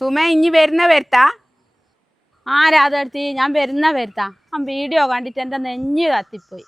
സുമ ഇനി വരുന്ന വരുത്താ? ആ രാധടുത്തി ഞാൻ വരുന്ന വരുത്താ. ആ വീഡിയോ കണ്ടിട്ട് എന്റെ നെഞ്ഞ് കത്തിപ്പോയി.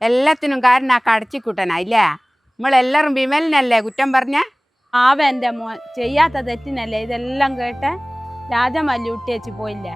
എല്ലാത്തിനും കാരണം ആ കടച്ചിക്കുട്ടനാ ഇല്ലേ? നമ്മളെല്ലാവരും വിമലിനല്ലേ കുറ്റം പറഞ്ഞ? ആവ എന്റെ മോൻ ചെയ്യാത്ത തെറ്റിനല്ലേ? ഇതെല്ലാം കേട്ട്? രാജമല്ലി ഉട്ടിയച്ച് പോയില്ലേ?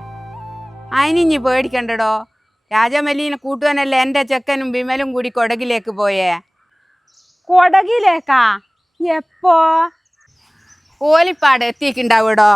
അതിനി പേടിക്കണ്ടടോ. രാജമല്ലീനെ കൂട്ടുവാനല്ലേ എന്റെ ചെക്കനും വിമലും കൂടി കൊടകിലേക്ക് പോയേ? കൊടകിലേക്കാ? എപ്പോ? ഓലിപ്പാട് എത്തിയിട്ടുണ്ടാവൂടോ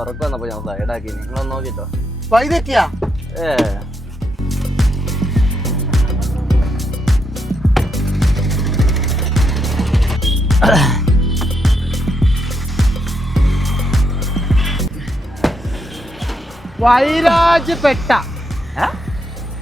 ഉറക്കം വന്നപ്പോ ഞാൻ സൈഡാക്കി നിങ്ങളൊന്ന് നോക്കിട്ടോ. ഏ. വൈരാജ് പെട്ട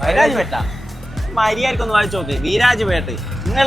വൈരാജ് പെട്ട മര്യാദക്കൊന്ന് വായിച്ചു നോക്ക്. വീരാജ് പേട്ട് നിങ്ങൾ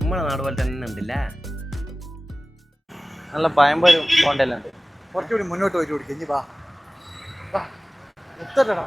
നമ്മളെ നാട് പോലെ തന്നെ ഉണ്ടല്ലേ? നല്ല പയം പോലും ഉണ്ട് കുറച്ചുകൂടി മുന്നോട്ട് പോയിട്ട് കൊടുക്കുക ഇനി വാ. എത്തട്ടെടാ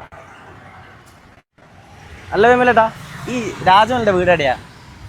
അല്ല വിമലേട്ടാ ഈ രാജമലിന്റെ വീട് എവിടെയാ?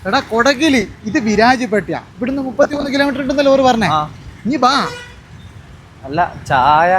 എടാ കൊടകിൽ. ഇത് വിരാജ് പെട്ടിയാ ഇവിടുന്ന് മുപ്പത്തി മൂന്ന് കിലോമീറ്റർ ഉണ്ടെന്നല്ലോ ഓർ പറഞ്ഞേ? ഇനി ബാ അല്ല ചായ.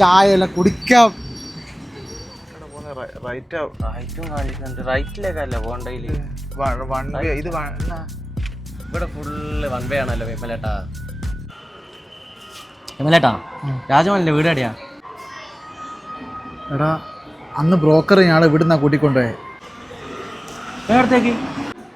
ചായ എല്ലാം കുടിക്കാം ഇവിടെ ഫുള്ള് വൺ വേ ആണല്ലോ വിമലേട്ടാ. വിമലേട്ടാ രാജമലിന്റെ വീട് എവിടെയാ? എടാ അന്ന് ബ്രോക്കർ ഞാൻ ഇവിടുന്ന കൂട്ടിക്കൊണ്ടുപോയത് എവിടത്തേക്ക്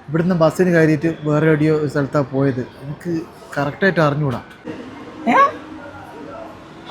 ഇവിടുന്ന് ബസ്സിന് കയറിയിട്ട് വേറെ എവിടെയോ ഒരു സ്ഥലത്താണ് പോയത്. എനിക്ക് കറക്റ്റായിട്ട് അറിഞ്ഞൂടാ.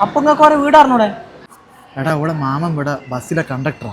അപ്പൊ നിങ്ങൾക്ക് ഓരോ വീട് എടാ ഇവിടെ മാമൻ ഇവിടെ ബസ്സിലെ കണ്ടക്ടറാ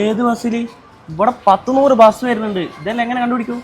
ഏത് ബസ്സിൽ ഇവിടെ പത്ത് നൂറ് ബസ് വരുന്നുണ്ട്. ഇതെല്ലാം എങ്ങനെ കണ്ടുപിടിക്കും?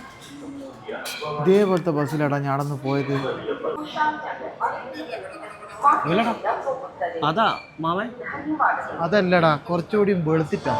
ഇതേപോലത്തെ ബസ്സിലെടാ ഞാടന്ന് പോയത്. അതാ മാമൻ അതല്ലടാ കുറച്ചുകൂടി വെളുത്തിട്ടാ.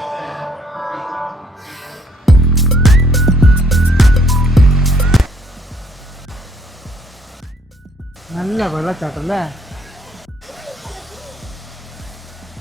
നല്ല വെള്ളച്ചാട്ടല്ലേ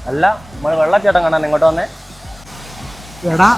അല്ല നമ്മൾ വെള്ളച്ചാട്ടം കാണാൻ ഇങ്ങോട്ട് വന്നേ. എടാ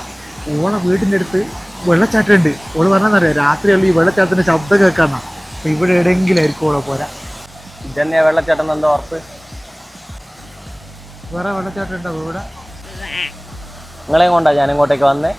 ഓളെ വീടിന്റെ അടുത്ത് വെള്ളച്ചാട്ടം ഉണ്ട്. ഓൾ പറഞ്ഞറിയാം രാത്രിയുള്ള ഈ വെള്ളച്ചാട്ടത്തിന്റെ ശബ്ദം കേൾക്കാന്നാ. അപ്പൊ ഇവിടെ എവിടെയെങ്കിലും ആയിരിക്കും ഓളെ പോരാ. ഇതന്നെയാ വെള്ളച്ചാട്ടം എന്താ ഉറപ്പ്? വേറെ വെള്ളച്ചാട്ടം ഉണ്ടാവും ഇവിടെ? നിങ്ങളെയും കൊണ്ടാ ഞാൻ ഇങ്ങോട്ടേക്ക് വന്നേ.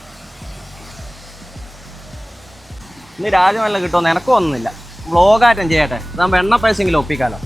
ഇന്ന് രാജമല്ല കിട്ടുമെന്ന് എനക്കും ഒന്നുമില്ല. വ്ളോഗാറ്റം ചെയ്യട്ടെ. നമ്മൾ എണ്ണ പൈസയെങ്കിലും ഒപ്പിക്കാലോ.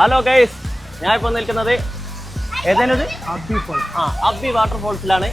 ഹലോ ഗൈസ് ഞാൻ ഇപ്പോൾ നിൽക്കുന്നത് അബ്ബി ഫോൾസ് ആ അബ്ബി വാട്ടർഫോൾസിലാണ്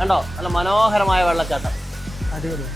കണ്ടോ? നല്ല മനോഹരമായ വെള്ളച്ചാട്ടം.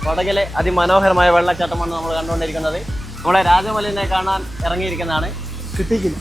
കൊടകിലെ അതിമനോഹരമായ വെള്ളച്ചാട്ടമാണ് നമ്മൾ കണ്ടുകൊണ്ടിരിക്കുന്നത്. നമ്മളെ രാജമലിനെ കാണാൻ ഇറങ്ങിയിരിക്കുന്നതാണ്. കിട്ടിക്കില്ല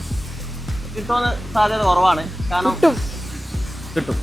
കിട്ടുമെന്ന് സാധ്യത കുറവാണ്. കാരണം കിട്ടും.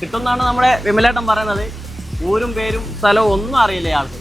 കിട്ടും. എന്നാണ് നമ്മുടെ വിമലേട്ടൻ പറയുന്നത്. ഊരും പേരും സ്ഥലവും ഒന്നും അറിയില്ല ആൾക്ക്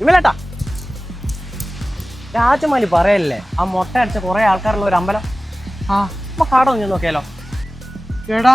വിമലേട്ടാ. രാജമലി പറയല്ലേ? ആ മൊട്ട അടിച്ച കുറെ ആൾക്കാരുള്ള ഒരു അമ്പലം. ആ അപ്പൊ കാട ഒന്ന് നോക്കിയാലോ? എടാ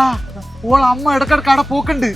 ഓൾ അമ്മ ഇടക്കിടക്ക് അവിടെ പോക്കുണ്ട്.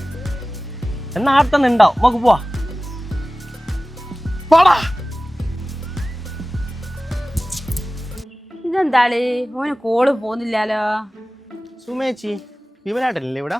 എന്നാ തന്നെ ഉണ്ടാവും നമുക്ക് പോവാ. പാടാ. ഇതെന്താൾ ഓന് കോൾ പോന്നില്ലാലോ സുമേച്ചി വിമലേട്ടനില്ലേ ഇവിടെ?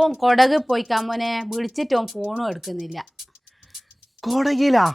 ഓൻ കൊടക് പോയിക്കാൻ മോനെ. വിളിച്ചിട്ട് ഓൻ ഫോണും എടുക്കുന്നില്ല. കൊടകിലാ?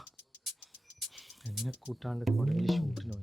എന്നെ കൂട്ടാണ്ട് കൊടകിൽ ഷൂട്ടിന്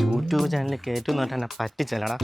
യൂട്യൂബ് ചാനലിൽ കയറ്റും നോട്ട് എന്നെ പറ്റിച്ചല്ലടാ.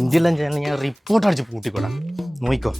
ഇന്ത്യയിലെ ചാനൽ ഞാൻ റിപ്പോർട്ട് അടിച്ച് പൂട്ടിക്കൂടാ. നോയിക്കോ.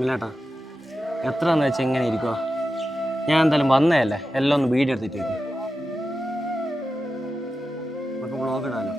ഇല്ലാട്ടാ. എത്ര എന്ന് വെച്ചാൽ എങ്ങനെ ഇരിക്കുക ഞാൻ എന്തായാലും വന്നതല്ലേ? എല്ലാം ഒന്ന് വീഡിയോ എടുത്തിട്ട് നമുക്ക് വ്ളോഗ് ഇടാലോ.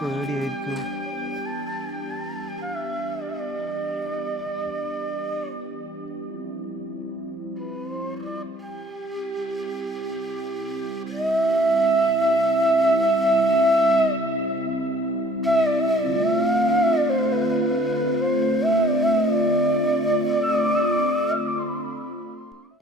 പേടിയായിരിക്കും.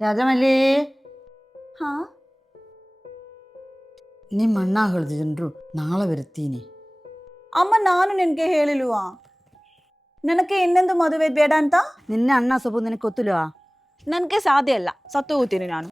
ರಾಜಮಲ್ಲಿ ಹಾ ನಿಮ್ಮ ಅಣ್ಣ ಹೇಳ್ದಿದ್ರು ನಾಳೆ ಬರ್ತೀನಿ ಅಮ್ಮ ನಾನು ನಿನಗೆ ಹೇಳಿಲ್ವಾ ನನಗೆ ಇನ್ನೊಂದು ಮದುವೆ ಬೇಡ ಅಂತ ನಿನ್ನ ಅಣ್ಣ ಸೊಪ್ಪು ನಿನಗೆ ಗೊತ್ತಿಲ್ವಾ ನನಗೆ ಸಾಧ್ಯ ಇಲ್ಲ ಸತ್ತು ಹೋಗ್ತೀನಿ ನಾನು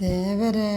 ದೇವರೇ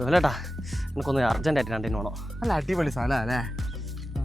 വിമലേട്ടാ എനിക്കൊന്ന് അർജന്റായിട്ട് രണ്ടിന് വേണോ. അല്ല അടിപൊളി സ്ഥലം അല്ലേ?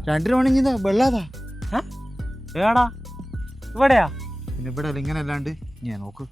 രണ്ടിന് വേണമെങ്കിൽ വെള്ളാതാ. ഏടാ ഇവിടെയാ? പിന്നെ ഇവിടെ ഇങ്ങനെ അല്ലാണ്ട്. ഞാൻ നോക്ക്.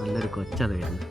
നല്ലൊരു കൊച്ചത് വരുന്നു.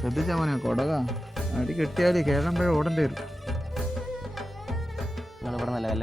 ശ്രദ്ധിച്ചാ മോനെ കൊടക. അടി കെട്ടിയാൽ കേരളം പഴ ഓടേണ്ടി വരും.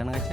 കല്യാണം കഴിച്ച?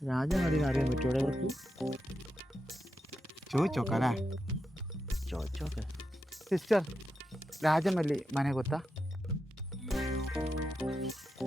രാജമലീനെ അറിയാൻ പറ്റുമോ അവർക്ക് ചോദിച്ചോക്കാലേ ചോദിച്ചോക്കെ സിസ്റ്റർ രാജമല്ലി മനെ കൊത്ത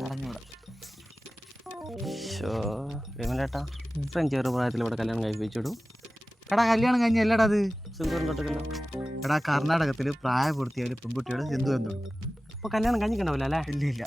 അറിഞ്ഞൂടാ വിമലേട്ടാ ഇത്രയും ചെറുപ്രായത്തിൽ ഇവിടെ കല്യാണം കഴിപ്പിച്ചിടും എടാ കല്യാണം കഴിഞ്ഞ അല്ലടാ അത്? സിന്ധു തൊട്ടക്കല്ലോ എടാ കർണാടകത്തിൽ പ്രായപൂർത്തിയായ പെൺകുട്ടികൾ സിന്ധു എന്നു അപ്പോൾ കല്യാണം കഴിഞ്ഞിട്ടുണ്ടാവില്ല അല്ലേ? ഇല്ല ഇല്ല.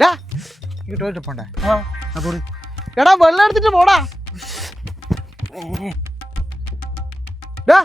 ഡാ ഈ ടോയ്ലറ്റ് പോണ്ടേ ആ അപ്പോൾ എടാ വെള്ളം എടുത്തിട്ട് പോടാ. ഡാ.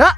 ഡാ.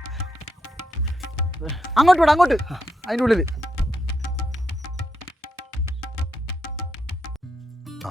അങ്ങോട്ട് വിടാ അങ്ങോട്ട്. അതിന്റെ ഉള്ളിൽ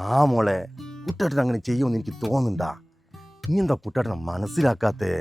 ആ മോളെ കുട്ടേട്ടൻ അങ്ങനെ ചെയ്യുമെന്ന് എനിക്ക് തോന്നുന്നുണ്ടാ. ഇനി എന്താ കുട്ടേട്ടനെ മനസ്സിലാക്കാത്തേ?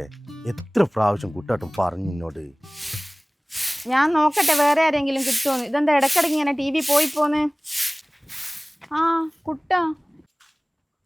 എത്ര പ്രാവശ്യം കുട്ടാട്ടം പറഞ്ഞു എന്നോട് ഞാൻ നോക്കട്ടെ വേറെ ആരെങ്കിലും കിട്ടുമോ ഇതെന്താ ഇടക്കിടക്ക് ഇങ്ങനെ ടി വി പോയി പോന്ന്? ആ കുട്ടാ.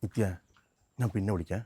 നിത്യ ഞാൻ പിന്നെ വിളിക്കാം.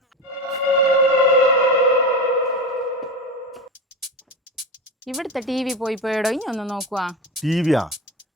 ഇവിടുത്തെ ടി വി പോയി പോയടോ ഇനി ഒന്ന് നോക്കുവാ. ടി വിയാ?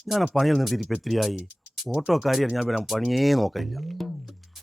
ഞാൻ ആ പണിയിൽ നിർത്തിയിട്ട് ഇപ്പം എത്രയായി? ഓട്ടോക്കാരിയാണ് ഞാൻ വരാൻ പണിയേ നോക്കില്ല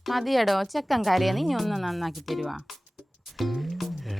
മതിയടോ ചെക്കൻ കരയെന്ന് ഇനി ഒന്ന് നന്നാക്കി തരുവാ.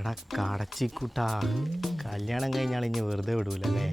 എടാ കടച്ചിക്കുട്ടാ. കല്യാണം കഴിഞ്ഞാൽ ഇനി വെറുതെ വിടൂലല്ലേ?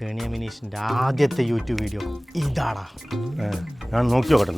കേണിയ മിനീഷിന്റെ ആദ്യത്തെ യൂട്യൂബ് വീഡിയോ ഇതാടാ. ഞാൻ നോക്കി നോക്കട്ടെ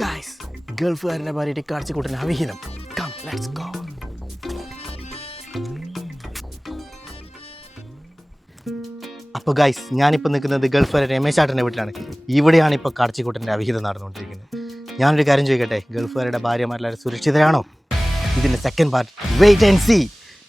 ഗായ്സ് ഗൾഫുകാരന്റെ ഭാര്യയുടെ കാഴ്ചക്കൂട്ടൻ അവിഹിതം. കം ലെറ്റ്സ് ഗോ അപ്പോൾ ഗൈസ് ഞാനിപ്പോൾ നിൽക്കുന്നത് ഗൾഫുകാരൻ രമേശ് ചേട്ടന്റെ വീട്ടിലാണ്. ഇവിടെയാണ് ഇപ്പോൾ കാർച്ചിക്കൂട്ടന്റെ അവിഹിതം നടന്നുകൊണ്ടിരിക്കുന്നത്. ഞാനൊരു കാര്യം ചോദിക്കട്ടെ? ഗൾഫുകാരുടെ ഭാര്യമാരെല്ലാവരും സുരക്ഷിതരാണോ? ഇതിന്റെ second part wait and see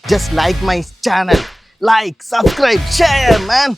just like my channel like subscribe share man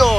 yo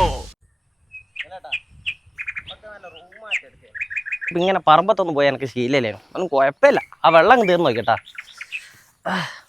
ഇങ്ങനെ പറമ്പത്തൊന്നും പോയാൽ എനിക്ക് ശീലല്ലേ? ഒന്നും കുഴപ്പമില്ല. ആ വെള്ളം അങ്ങ് തീർന്നു നോക്കട്ടാ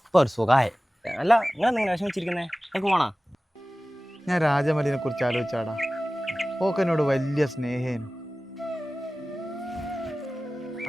ഇപ്പോൾ ഒരു സുഖമായി. അല്ല നിങ്ങൾ എന്തെങ്കിലും വിഷമിച്ചിരിക്കുന്നേ? എനിക്ക് പോണാ? ഞാൻ രാജമലിനെ കുറിച്ച് ആലോചിച്ചാടാ. ഓക്കെന്നോട് വലിയ സ്നേഹേനു.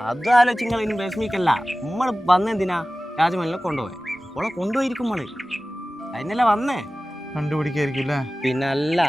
അത് ആലോചിച്ച് നിങ്ങൾ ഇനി വിഷമിക്കല്ല നമ്മൾ വന്നെന്തിനാ രാജമലിനെ കൊണ്ടുപോയി? ഓളെ കൊണ്ടുപോയിരിക്കും നമ്മൾ അതിനല്ലേ വന്നേ? കണ്ടുപിടിക്കായിരിക്കും അല്ലേ? പിന്നല്ല.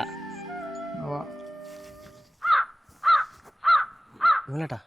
ഇവനേട്ടാ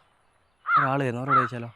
ഒരാൾ വരുന്നു. അവരോട് ചോദിച്ചാലോ?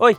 ഓയ്.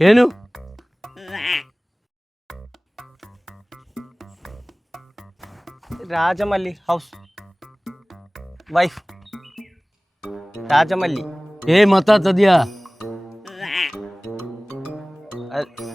ഏനു. രാജമല്ലി ഹൗസ്. വൈഫ്. രാജമല്ലി. ഏ മത്താ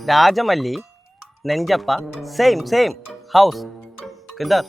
രാജമല്ലി നെഞ്ചപ്പ സെയിം സെയിം ഹൗസ് കിദർ.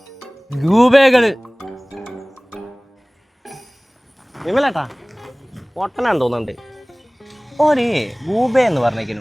രൂപകൾ. വിമലേട്ടാ പൊട്ടനാന്ന് തോന്നുന്നുണ്ട്. ഓരേ ഗൂബ എന്ന് പറഞ്ഞേക്കണു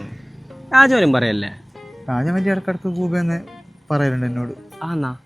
രാജവരും പറയല്ലേ? രാജമല്ലി ഇടക്കിടക്ക് ഗൂബ എന്ന് പറയലുണ്ട് എന്നോട്. ആന്നാ.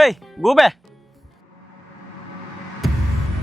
ഏയ് ഗൂബേ.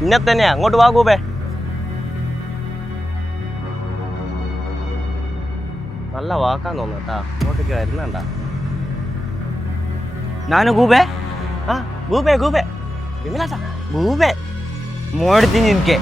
ഇന്നെ തന്നെയാ അങ്ങോട്ട് വാ ഗൂബേ നല്ല വാക്കാൻ തോന്നുന്നു കേട്ടാ അങ്ങോട്ടേക്ക് വരുന്നുണ്ട ನಾನು ಗೂಬೆ ആ ഗൂബേ ഗൂബേ വിമലേട്ടാ ഗൂബേ ಮಾಡ್ತೀನಿ ನಿನ್ಕೆ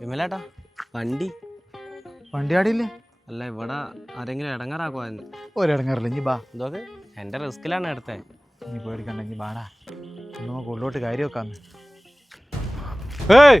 വിമലേട്ടാ വണ്ടി വണ്ടിയാടിയില്ലേ അല്ല ഇവിടെ ആരെങ്കിലും ഇടങ്ങാറാക്കുവാന്ന് ഒരിടങ്ങാറില്ല ഇനി ബാ ഇതൊക്കെ എൻ്റെ റിസ്കിലാണ് എടുത്തേ ഇനി പേടിക്കണ്ട ഇനി ബാടാ നമുക്ക് ഉള്ളോട്ട് കാര്യം വെക്കാന്ന് ಏಯ್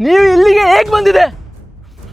ನೀವು ಇಲ್ಲಿಗೆ ಹೇಗೆ ಬಂದಿದೆ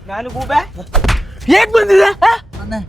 ഞാൻ ഗൂബേ ಹೇಗ್ ಬಂದಿದೆ ಆ? ಅಣ್ಣೆ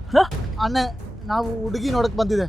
ಅಣ್ಣೆ ನಾವು ಹುಡುಗಿ ನೋಡಕ್ ಬಂದಿದೆ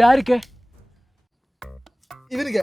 ಯಾರಿಗೆ ಇವನಿಗೆ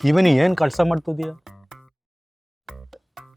ಇವನು ಏನು ಕೆಲಸ ಮಾಡ್ತಿದೀಯ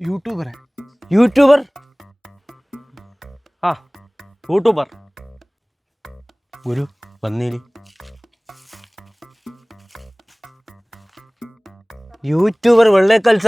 ಯೂಟ್ಯೂಬರೇ ಯೂಟ್ಯೂಬರ್ ಹಾ ಯೂಟ್ಯೂಬರ್ ഗുരു വന്നേനി ಯೂಟ್ಯೂಬರ್ ಒಳ್ಳೆ ಕೆಲ್ಸ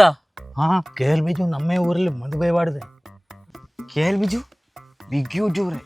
ಹಾ ಕೆ ಎಲ್ ಬಿಜು ನಮ್ಮ ಊರಲ್ಲಿ ಮದುವೆ ಮಾಡಿದೆ ಕೆ ಎಲ್ ಬಿಜು ಬಿಗ್ ಯೂಟ್ಯೂಬ್ರೆ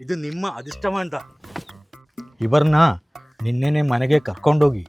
ಇದು ನಿಮ್ಮ ಅಧಿಷ್ಟಮ ಅಂತ ಇವರನ್ನ ನಿನ್ನೆನೆ ಮನೆಗೆ ಕರ್ಕೊಂಡೋಗಿ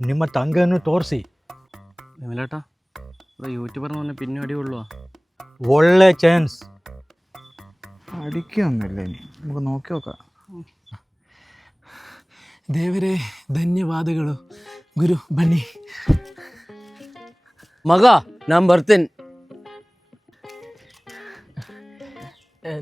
ನಿಮ್ಮ ತಂಗನ್ನು ತೋರಿಸಿ വിമലേട്ടാ ഇവിടെ യൂട്യൂബർ എന്ന് പറഞ്ഞാൽ പിന്നെ അടിയുള്ളൂ ಒಳ್ಳೆ ಚಾನ್ಸ್ അടിക്കൊന്നുമില്ല ഇനി നമുക്ക് നോക്കി നോക്കാം ದೇವರೇ ಧನ್ಯವಾದಗಳು ಗುರು ಬನ್ನಿ ಮಗ ನಾನು ಬರ್ತೇನೆ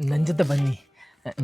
ನನ್ನ ಜೊತೆ ಬನ್ನಿ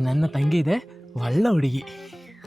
ನನ್ನ ತಂಗಿ ಇದೆ ಒಳ್ಳೆ ಹುಡುಗಿ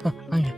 ಹ, ಹಂಗೆ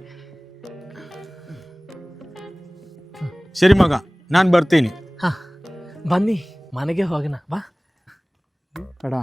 ಸರಿ ಮಗ ನಾನು ಬರ್ತೀನಿ ಹಾಂ ಬನ್ನಿ ಮನೆಗೆ ಹೋಗೋಣ ಬಾ എടാ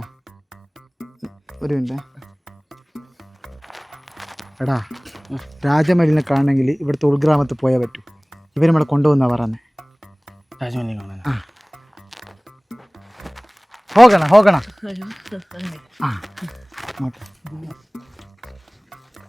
ഒരു മിനിറ്റ് എടാ രാജമലിനെ കാണണമെങ്കിൽ ഇവിടുത്തെ ഉൾഗ്രാമത്തിൽ പോയാൽ പറ്റൂ ഇവർ നമ്മളെ കൊണ്ടുപോകുന്ന പറഞ്ഞേ രാജമല്ലി കാണാൻ ಹೋಗೋಣ ಹೋಗೋಣ ಆ, ಓಕೆ.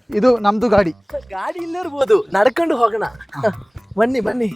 ಇದು ನಮ್ದು ಗಾಡಿ ಗಾಡಿ ಇಲ್ಲೇ ಇರ್ಬೋದು ನಡ್ಕೊಂಡು ಹೋಗೋಣ ಬನ್ನಿ ಬನ್ನಿ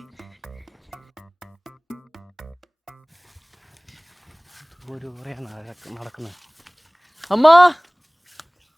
ഒരു കുറേ നടക്കുന്നത് ಅಮ್ಮ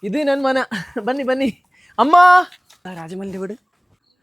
ಇದು ನನ್ನ ಮನೆ ಬನ್ನಿ ಬನ್ನಿ ಅಮ್ಮ രാജമലിൻ്റെ വീട്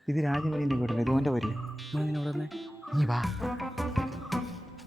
ഇത് രാജമലിന്റെ വീടല്ലേ ഇത് ഓൻ്റെ വരില്ല ഇവിടെ വന്നേ നീ വാ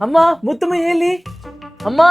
ಅಮ್ಮ ಮುತ್ತಮ್ಮ ಎಲ್ಲಿ ಅಮ್ಮ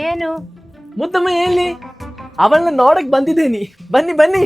ಏನು ಮುತ್ತಮ್ಮ ಎಲ್ಲಿ ಅವಳನ್ನ ನೋಡಕ್ ಬಂದಿದ್ದೀನಿ ಬನ್ನಿ ಬನ್ನಿ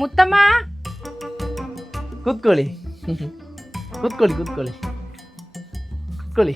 ಮುತ್ತಮ್ಮ ಕೂತ್ಕೊಳ್ಳಿ ಕೂತ್ಕೊಳ್ಳಿ ಕೂತ್ಕೊಳ್ಳಿ ಕೂತ್ಕೊಳ್ಳಿ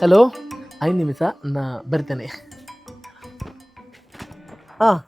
ಹಲೋ ಐದು ನಿಮಿಷ ನಾ ಬರ್ತೇನೆ ಹಾಂ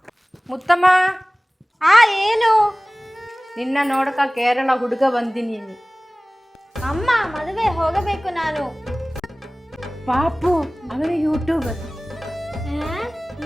ಮುತ್ತಮ್ಮ ಆ ಏನು ನಿನ್ನ ನೋಡಕ ಕೇರಳ ಹುಡುಗ ಬಂದಿನಿ ಅಮ್ಮ ಮದುವೆ ಹೋಗಬೇಕು ನಾನು ಪಾಪು ಅವನು ಯೂಟ್ಯೂಬರ್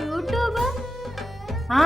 ಯೂಟ್ಯೂಬ್ ಹಾ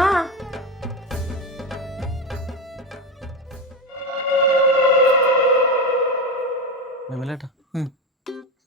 మేమేలేట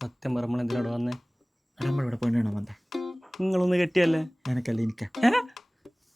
സത്യം പറമ്പള എന്തിനാണ് വന്നേ? നമ്മളിവിടെ പെണ്ണാണോ വന്നേ നിങ്ങളൊന്ന് കെട്ടിയല്ലേ? എനിക്കല്ല എനിക്കാ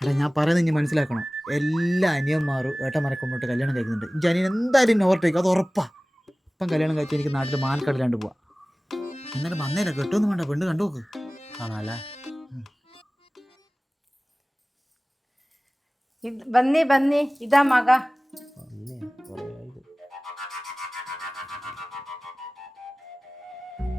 അല്ല ഞാൻ പറയുന്നത് ഇനി മനസ്സിലാക്കണം. എല്ലാ അനിയന്മാരും ഏട്ടന്മാരെ കൊണ്ടിട്ട് കല്യാണം കഴിക്കുന്നുണ്ട്. എനിക്ക് അനിയൻ എന്തായാലും എന്നെ ഓവർടേക്കും അത് ഉറപ്പാ. ഇപ്പം കല്യാണം കഴിച്ച് എനിക്ക് നാട്ടിൽ മാനക്കടലാണ്ട് പോവാ. എന്നാലും വന്നേല കെട്ടൊന്നും വേണ്ട. പെണ്ണ് കണ്ടു നോക്ക്. കാണാല്ലേ വന്നേ വന്നേ. ഇതാ മകാ.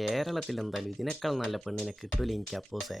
കേരളത്തിൽ എന്തായാലും ഇതിനേക്കാൾ നല്ല പെണ്ണിനെ കിട്ടൂല എനിക്ക് അപ്പോസേ.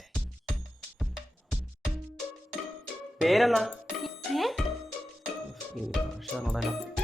പേരെന്നാ?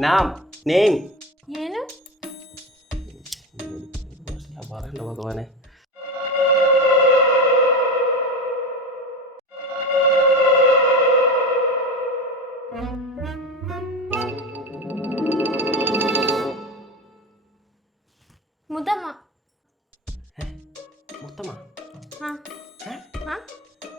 നാം നെയിം. പറയണ്ട ഭഗവാനെ.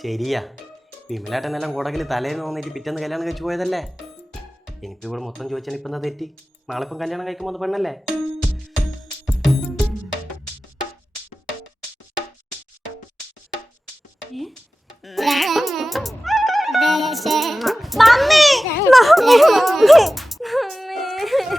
ശരിയാ. വിമലേട്ടനെല്ലാം കൂടെങ്കിൽ തലേന്ന് വന്നിട്ട് പിറ്റേന്ന് കല്യാണം കഴിച്ചു പോയതല്ലേ? ഇനിയിപ്പോൾ ഇവിടെ മൊത്തം ചോദിച്ചാൽ ഇപ്പം എന്താ തെറ്റി? നാളെ ഇപ്പം കല്യാണം കഴിക്കുമ്പോൾ പെണ്ണല്ലേ?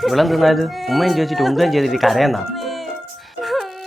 ഇവളെന്തിനായത് ഉമ്മയും ചോദിച്ചിട്ട് ഉന്തയും ചെയ്തിട്ട് കരയെന്നാ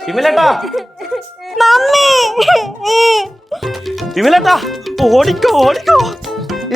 വിമലേട്ടാ വിമലേട്ടാ ഓടിക്കോ ഓടിക്കോ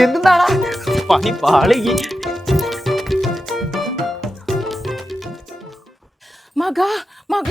എന്താണ് പണി പാളി ಮಗ ಮಗ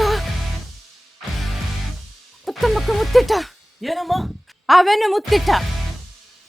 ಮುತ್ತಮ್ಮಕ್ಕೆ ಮುತ್ತಿಟ್ಟ ಏನಮ್ಮ ಅವನು ಮುತ್ತಿಟ್ಟ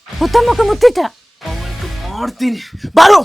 മുത്തമ്മക്ക് മുത്തിട്ട ബാലു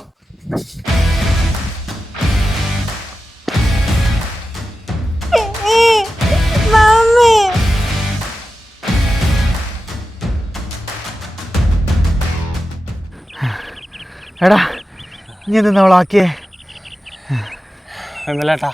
എടാ നീ എന്തെന്നാ അവളാക്കിയേ വിമലേട്ടാ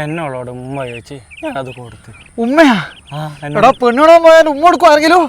എന്നോളോട് ഉമ്മ ചോദിച്ച് ഞാനത് കൊടുത്തു ഉമ്മയാ ആ എടാ പെണ്ണുടാൻ പോയാൽ ഉമ്മ കൊടുക്കും ആരെങ്കിലും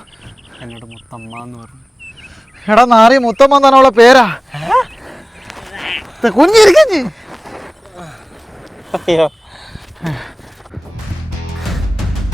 എന്നോട് മുത്തമ്മ എന്ന് പറഞ്ഞു എടാ നാറി മുത്തമ്മ എന്നാണ് അവളെ പേരാ കുഞ്ഞിരിക്കഞ്ഞ് അയ്യോ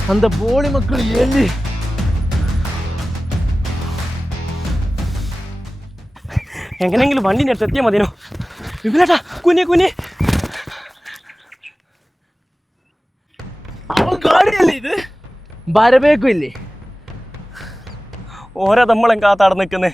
அந்த போலி மக்கள் ஏந்தி എങ്ങനെയെങ്കിലും വണ്ടി അടുത്ത് എത്തിയാൽ മതിയോ വിപുലേട്ടാ കുഞ്ഞെ കുഞ്ഞെ. അവൻ ഗാഡിയല്ലേ ഇത്? വരവേക്കും ഇല്ലേ? ഓരോ തമ്മളും കാത്താടെ നിൽക്കുന്നേ.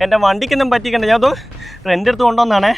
എന്റെ വണ്ടിക്കൊന്നും പറ്റിക്കണ്ട? ഞാൻ അതോ റെന്റ് എടുത്ത് കൊണ്ടുവന്നാണേ?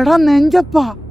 എടാ നെഞ്ചപ്പ.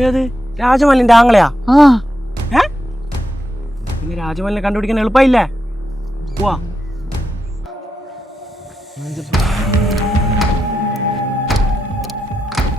ഏത് രാജമല്ലിൻ്റെ ആങ്ങളെയാ ആ പിന്നെ രാജമല്ലിനെ കണ്ടുപിടിക്കാൻ എളുപ്പമില്ലേ പോവാ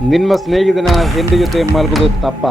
ನಿಮ್ಮ ಸ್ನೇಹಿತನ ಹೆಂಡತಿ ಜೊತೆ ಮಲಗೋದು ತಪ್ಪ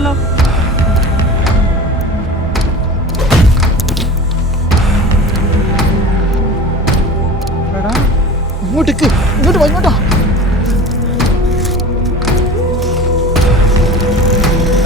ഉണ്ടല്ലോ ഇങ്ങോട്ടേക്ക് ഇങ്ങോട്ട് ഇങ്ങോട്ടാ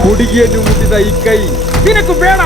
കുടുകിയെന്നു മുട്ടിത ഈ കൈ. നിനക്ക് വേണ?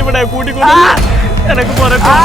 ഇവിടെ കൂട്ടിക്കൊണ്ട്. എനക്ക് ആ.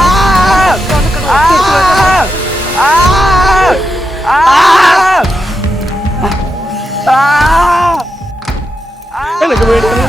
എനക്ക് പേടിയാണ്